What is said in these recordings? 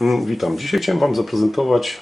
Mm, Witam. Dzisiaj chciałem Wam zaprezentować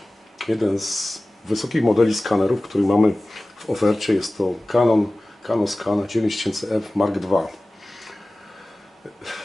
jeden z wysokich modeli skanerów, który mamy w ofercie. Jest to Canon Canon Scan 9000F Mark II.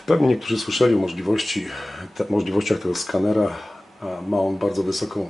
Pewnie niektórzy słyszeli o możliwości, te, możliwościach tego skanera. Ma on bardzo wysoką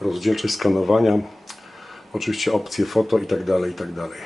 rozdzielczość skanowania, oczywiście opcje foto i tak dalej, i tak dalej.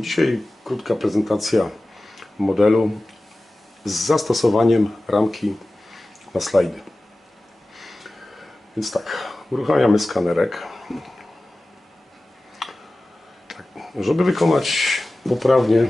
Dzisiaj krótka prezentacja modelu z zastosowaniem ramki na slajdy. Więc tak, uruchamiamy skanerek. Tak, żeby wykonać poprawnie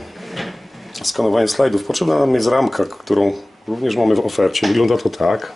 skanowanie slajdów, potrzebna nam jest ramka, którą również mamy w ofercie. Wygląda to tak.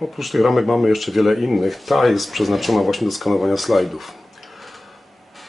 Oprócz tych ramek mamy jeszcze wiele innych. Ta jest przeznaczona właśnie do skanowania slajdów.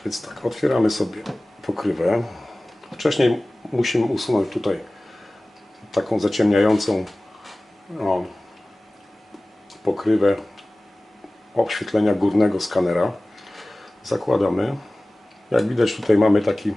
Więc tak, otwieramy sobie pokrywę. Wcześniej musimy usunąć tutaj taką zaciemniającą pokrywę obświetlenia górnego skanera. Zakładamy. Jak widać tutaj mamy taki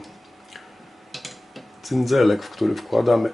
cyndzelek, w który wkładamy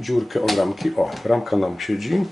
dziurkę od ramki. O, ramka nam siedzi.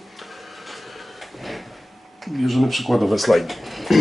Bierzemy przykładowe slajdy.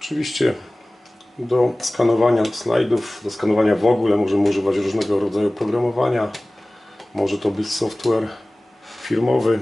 Oczywiście do skanowania slajdów, do skanowania w ogóle możemy używać różnego rodzaju programowania. Może to być software firmowy.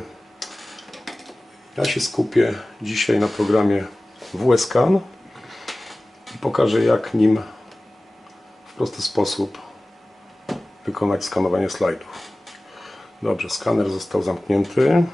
Ja się skupię dzisiaj na programie WSCAN i pokażę jak nim w prosty sposób wykonać skanowanie slajdów. Dobrze, skaner został zamknięty.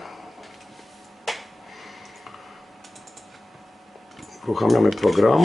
Uruchamiamy program.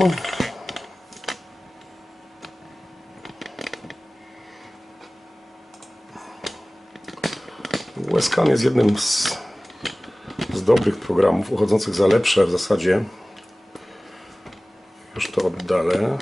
Wescan jest jednym z, z dobrych programów, uchodzących za lepsze w zasadzie. Już to oddalę.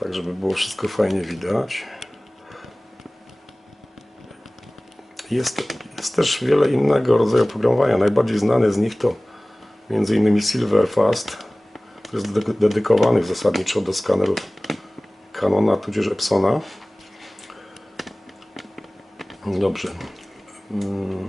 Tak, żeby było wszystko fajnie widać. Jest, jest też wiele innego rodzaju oprogramowania. Najbardziej znane z nich to m.in. Silverfast, który jest dedy- dedykowany zasadniczo do skanerów Canona tudzież Epsona. Dobrze. Mm,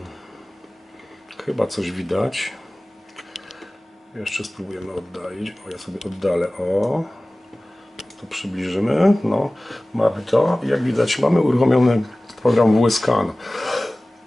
Chyba coś widać. Jeszcze spróbujemy oddalić. O, ja sobie oddalę. O, to przybliżymy. No, mamy to. Jak widać, mamy uruchomiony program WSCAN.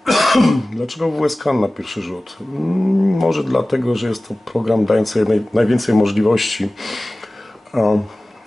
Dlaczego WSCAN na pierwszy rzut? Mm, Może dlatego, że jest to program dający naj, najwięcej możliwości.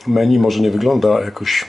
Menu może nie wygląda jakoś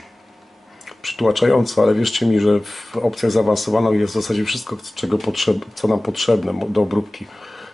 przytłaczająco, ale wierzcie mi, że w opcjach zaawansowanych jest w zasadzie wszystko, czego potrzeb, co nam potrzebne do obróbki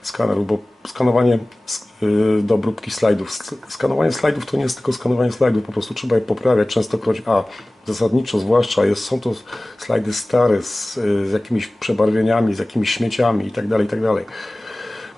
skaneru, bo skanowanie y, do obróbki slajdów. Skanowanie slajdów to nie jest tylko skanowanie slajdów, po prostu trzeba je poprawiać częstokroć, a zasadniczo zwłaszcza jest, są to slajdy stare z, y, z jakimiś przebarwieniami, z jakimiś śmieciami itd., itd.,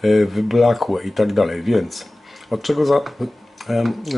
y, wyblakłe i tak więc od czego za,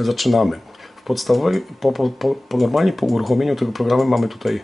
zaczynamy? W podstawowej, po, po, po, normalnie po uruchomieniu tego programu mamy tutaj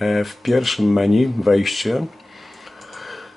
e, w pierwszym menu wejście,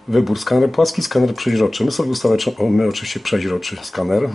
wybór skaner płaski, skaner przeźroczy. My sobie ustawiamy oczywiście przeźroczy skaner.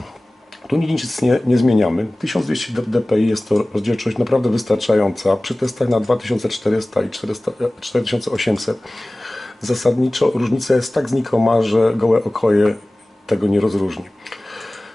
Tu nic nie, nie zmieniamy. 1200 dpi jest to rozdzielczość naprawdę wystarczająca. Przy testach na 2400 i 400, e, 4800 zasadniczo różnica jest tak znikoma, że gołe okoje tego nie rozróżni.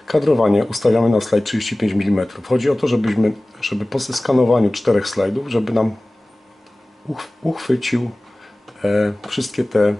Kadrowanie ustawiamy na slajd 35 mm. Chodzi o to, żebyśmy, żeby po skanowaniu czterech slajdów, żeby nam uch- uchwycił e, wszystkie te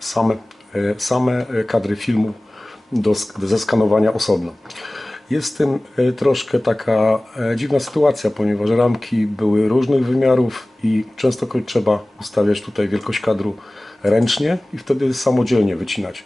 same, e, same kadry filmu do, sk- do zeskanowania osobno. Jest tym e, troszkę taka dziwna sytuacja, ponieważ ramki były różnych wymiarów i częstokroć trzeba ustawiać tutaj wielkość kadru ręcznie i wtedy samodzielnie wycinać,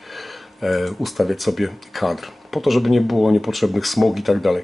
ustawiać sobie kadr, po to, żeby nie było niepotrzebnych smog i tak dalej.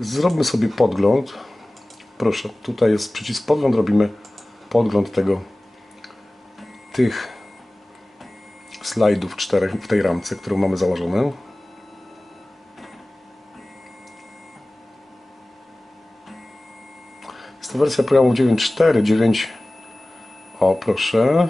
Zróbmy sobie podgląd. Proszę, tutaj jest przycisk podgląd, robimy podgląd tego, tych slajdów czterech w tej ramce, którą mamy założoną. Jest to wersja programu 9.4, 9... O, proszę.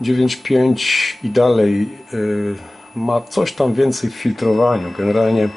9.5 i dalej y, ma coś tam więcej w filtrowaniu. Generalnie...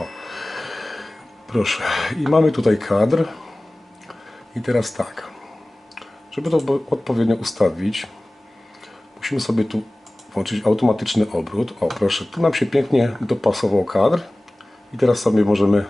O, proszę. I mamy tutaj kadr. I teraz tak, żeby to odpowiednio ustawić, musimy sobie tu włączyć automatyczny obrót. O, proszę, tu nam się pięknie dopasował kadr. I teraz sobie możemy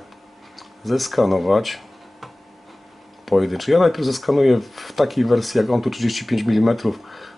zeskanować pojedynczy. Ja najpierw zeskanuję w takiej wersji, jak on tu 35 mm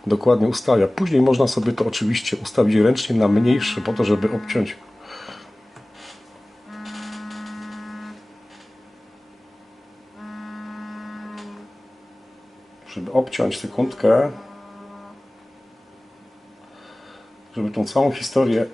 dokładnie ustawia. Później można sobie to oczywiście ustawić ręcznie na mniejsze, po to, żeby obciąć żeby obciąć sekundkę, żeby tą całą historię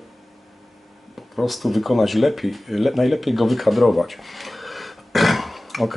po prostu wykonać lepiej, le, najlepiej go wykadrować. ok.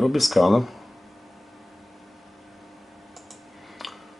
Robię skan.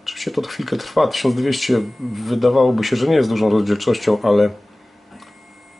Oczywiście to chwilkę trwa. 1200 wydawałoby się, że nie jest dużą rozdzielczością, ale,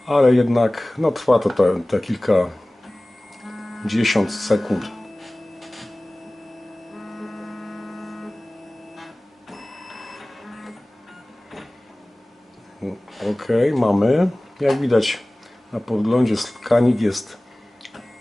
ale jednak no, trwa to te, te kilka dziesiąt sekund. Ok, mamy. Jak widać na podglądzie skanik jest.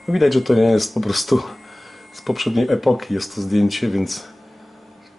Widać, że to nie jest po prostu z poprzedniej epoki jest to zdjęcie, więc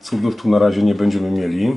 cudów tu na razie nie będziemy mieli.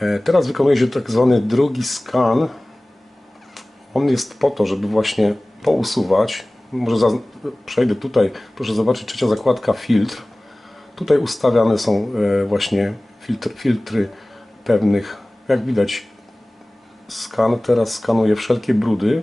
E, Teraz wykonuje się tak zwany drugi skan. On jest po to, żeby właśnie pousuwać. Może zazn- przejdę tutaj, proszę zobaczyć, trzecia zakładka filtr. Tutaj ustawiane są e, właśnie filtr, filtry pewnych, jak widać, skan teraz skanuje wszelkie brudy.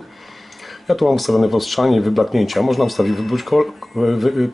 Ja tu mam ustawione wyostrzanie wyblaknięcia. Można ustawić, wybruć kol, wy,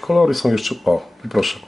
kolory, są jeszcze, o, i proszę.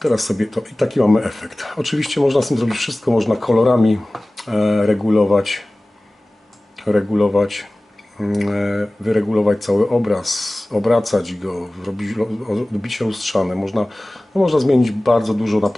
Teraz sobie to, i taki mamy efekt. Oczywiście można z tym zrobić wszystko, można kolorami e, regulować, regulować, mm, e, wyregulować cały obraz, obracać go, robić odbicie lustrzane. Można, no można zmienić bardzo dużo na e,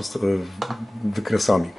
wykresami.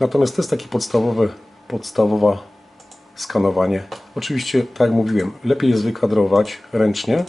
Natomiast to jest taki podstawowy, podstawowa skanowanie. Oczywiście, tak jak mówiłem, lepiej jest wykadrować ręcznie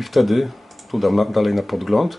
i wtedy, tu dam na, dalej na podgląd,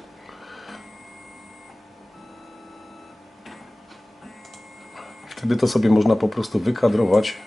wtedy to sobie można po prostu wykadrować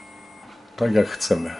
tak jak chcemy.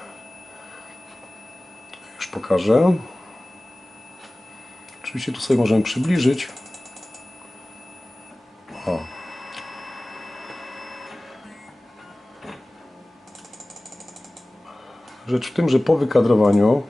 Już pokażę. Oczywiście tu sobie możemy przybliżyć. O. Rzecz w tym, że po wykadrowaniu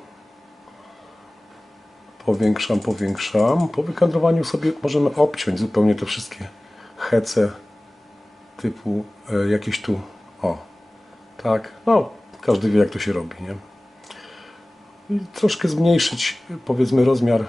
powiększam, powiększam. Po wykadrowaniu sobie możemy obciąć zupełnie te wszystkie hece typu e, jakieś tu, o, tak, no, każdy wie jak to się robi, nie? I troszkę zmniejszyć, powiedzmy, rozmiar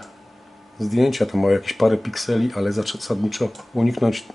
zdjęcia, to ma jakieś parę pikseli, ale zasadniczo uniknąć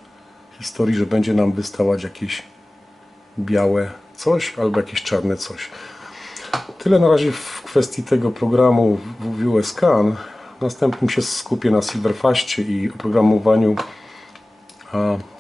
historii, że będzie nam wystawać jakieś białe coś albo jakieś czarne coś. Tyle na razie w kwestii tego programu WWS Scan. W następnym się skupię na Silverfastie i oprogramowaniu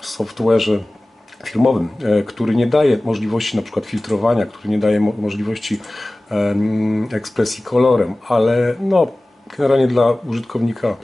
software'ze filmowym, e, który nie daje możliwości na przykład filtrowania, który nie daje mo- możliwości ekspresji kolorem, ale no, generalnie dla użytkownika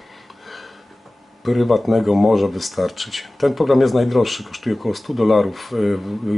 prywatnego może wystarczyć. Ten program jest najdroższy, kosztuje około 100 dolarów, y,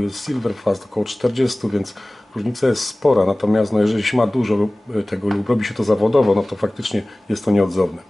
y, Silverfast około 40, więc różnica jest spora. Natomiast no, jeżeli się ma dużo lub- tego lub robi się to zawodowo, no to faktycznie jest to nieodzowne.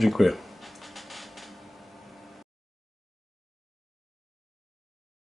Dziękuję.